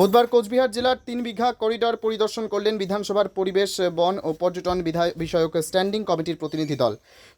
বুধবার কোচবিহার জেলার তিন বিঘা করিডর পরিদর্শন করলেন বিধানসভার পরিবেশ, বন ও পর্যটন বিষয়ক স্ট্যান্ডিং কমিটির প্রতিনিধি দল।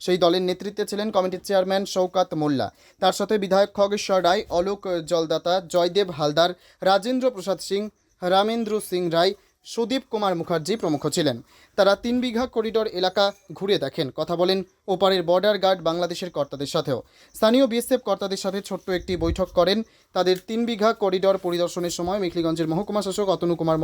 সেই দলের নেতৃত্বে ছিলেন কমিটির চেয়ারম্যান শৌকাত মোল্লা। তার সাথে বিধায়ক খগেশ্বর রায়, অলোক জলদাতা, জয়দেব হালদার রাজেন্দ্র প্রসাদ সিং, রামেন্দ্র সিং রায় সুদীপ কুমার মুখার্জি প্রমুখ ছিলেন। তারা তিন বিঘা করিডর এলাকা ঘুরে দেখেন, কথা বলেন ওপারের বর্ডার গার্ড বাংলাদেশের কর্তাদের সাথেও। স্থানীয় বিএসএফ কর্তাদের সাথে ছোট্ট একটি বৈঠক করেন তাদের তিন বিঘা করিডর পরিদর্শনের সময় মেখলিগঞ্জের মহকুমা শাসক অতনু কুমার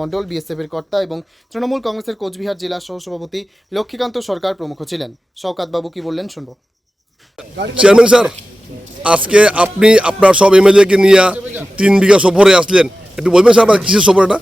মণ্ডল, বিএসএফের কর্তা এবং তৃণমূল কংগ্রেসের কোচবিহার জেলা সহসভাপতি লক্ষ্মীকান্ত সরকার প্রমুখ ছিলেন। বাবু কি বললেন, শুনব। চেয়ারম্যান স্যার, আজকে আপনি আপনার সব এমএলএকে নিয়ে তিন বিঘা সফরে আসলেন। একটু বলবেন স্যার, আপনার কিসের সফরটা?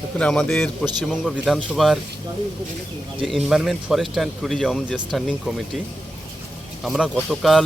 দেখুন, আমাদের পশ্চিমবঙ্গ বিধানসভার যে এনভায়রনমেন্ট ফরেস্ট অ্যান্ড ট্যুরিজম যে স্ট্যান্ডিং কমিটি আমরা গতকাল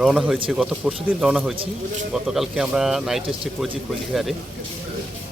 রওনা হয়েছি, গত পরশুদিন রওনা হয়েছি। গতকালকে আমরা নাইট স্টে করেছি কোচবিহারে।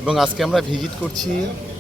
এবং আজকে আমরা ভিজিট করছি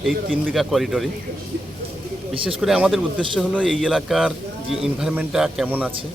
এই তিন বিঘা করিডোরে বিশেষ করে আমাদের উদ্দেশ্য হলো এই এলাকার যে এনভায়রনমেন্টটা কেমন আছে,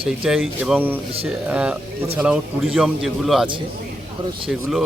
সেইটাই এবং এছাড়াও ট্যুরিজম যেগুলো আছে, সেগুলো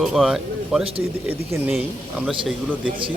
ফরেস্ট এদিকে নেই, আমরা সেইগুলো দেখছি।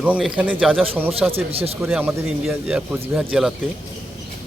এবং এখানে যা যা সমস্যা আছে, বিশেষ করে আমাদের ইন্ডিয়া কোচবিহার জেলাতে,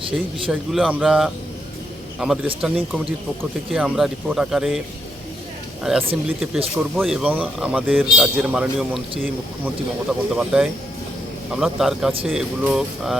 সেই বিষয়গুলো আমরা আমাদের স্ট্যান্ডিং কমিটির পক্ষ থেকে আমরা রিপোর্ট আকারে অ্যাসেম্বলিতে পেশ করব এবং আমাদের রাজ্যের মাননীয় মন্ত্রী, মুখ্যমন্ত্রী মমতা বন্দ্যোপাধ্যায়, আমরা তার কাছে এগুলো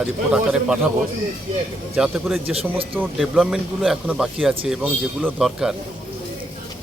রিপোর্ট আকারে পাঠাবো। যাতে করে যে সমস্ত ডেভেলপমেন্টগুলো এখনও বাকি আছে এবং যেগুলো দরকার,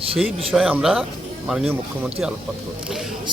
সেই বিষয়ে আমরা মাননীয় মুখ্যমন্ত্রী আলোকপাত করব।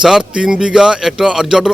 স্যার তিন বিঘা একটা পর্যটন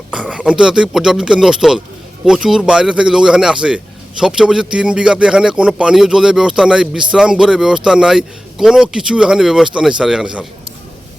আন্তর্জাতিক পর্যটন কেন্দ্রস্থল। প্রচুর বাইরে থেকে লোক এখানে আসে। সবচেয়ে বলছে তিন বিঘাতে এখানে কোনো পানীয় জলের ব্যবস্থা নাই বিশ্রাম ঘরের ব্যবস্থা নাই কোনো কিছু এখানে ব্যবস্থা নেই স্যার এখানে স্যার।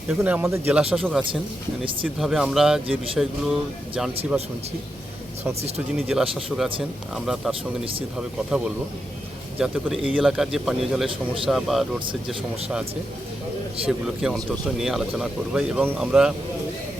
দেখুন আমাদের জেলা শাসক আছেন। নিশ্চিতভাবে আমরা যে বিষয়গুলো জানছি বা শুনছি সংশ্লিষ্ট যিনি জেলা শাসক আছেন আমরা তার সঙ্গে নিশ্চিতভাবে কথা বলব। যাতে করে এই এলাকার যে পানীয় জলের সমস্যা বা রোডসের যে সমস্যা আছে, সেগুলোকে অন্তত নিয়ে আলোচনা করবে। এবং আমরা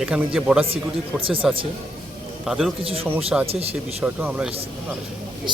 এখানে যে বর্ডার সিকিউরিটি ফোর্সেস আছে, তাদেরও কিছু সমস্যা আছে সেই বিষয়টাও আমরা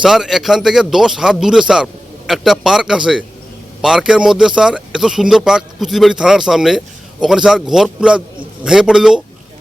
স্যার, এখান থেকে দশ হাত দূরে স্যার, একটা পার্ক আছে। পার্কের মধ্যে স্যার, এত সুন্দর পার্ক কুচিবাড়ি থানার সামনে। ওখানে স্যার, ঘর পুরো ভেঙে পড়ল,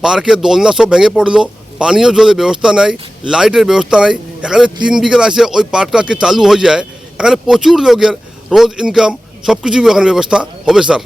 পার্কে দোলনা সব ভেঙে পড়ল, পানীয় জলের ব্যবস্থা নাই, লাইটের ব্যবস্থা নাই। এখানে তিন বিঘা আছে, ওই পার্কটাকে চালু হয়ে যায়। এখানে প্রচুর লোকের রোজ ইনকাম সব কিছু এখানে ব্যবস্থা হবে স্যার।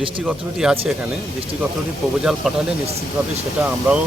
ডিস্ট্রিক্ট অথরিটি আছে এখানে। ডিস্ট্রিক্ট অথরিটি প্রপোজাল পাঠালে নিশ্চিতভাবে সেটা আমরাও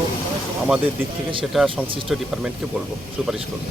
আমাদের দিক থেকে সেটা সংশ্লিষ্ট ডিপার্টমেন্টকে বলব সুপারিশ করব।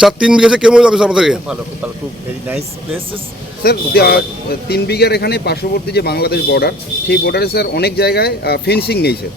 স্যার তিন বিঘা কেমন লাগবে স্যার আপনাদেরকে ভালো খুব ভালো খুব ভেরি নাইস প্লেসেস স্যার তিন বিঘার এখানে পার্শ্ববর্তী যে বাংলাদেশ বর্ডার সেই বর্ডারে স্যার অনেক জায়গায় ফেন্সিং নেই স্যার।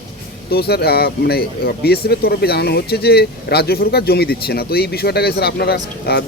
তো স্যার মানে বিএসএফের তরফে জানানো হচ্ছে যে রাজ্য সরকার জমি দিচ্ছে না। তো এই বিষয়টাকে স্যার আপনারা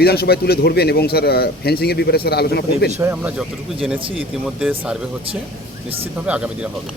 বিধানসভায় তুলে ধরবেন এবং স্যার ফেন্সিং এর ব্যাপারে স্যার আলোচনা করবেন? বিষয়ে আমরা যতটুকু জেনেছি ইতিমধ্যে সার্ভে হচ্ছে। নিশ্চিতভাবে আগামী দিনে হবে।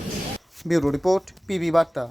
ব্যুরো রিপোর্ট পিবি বার্তা।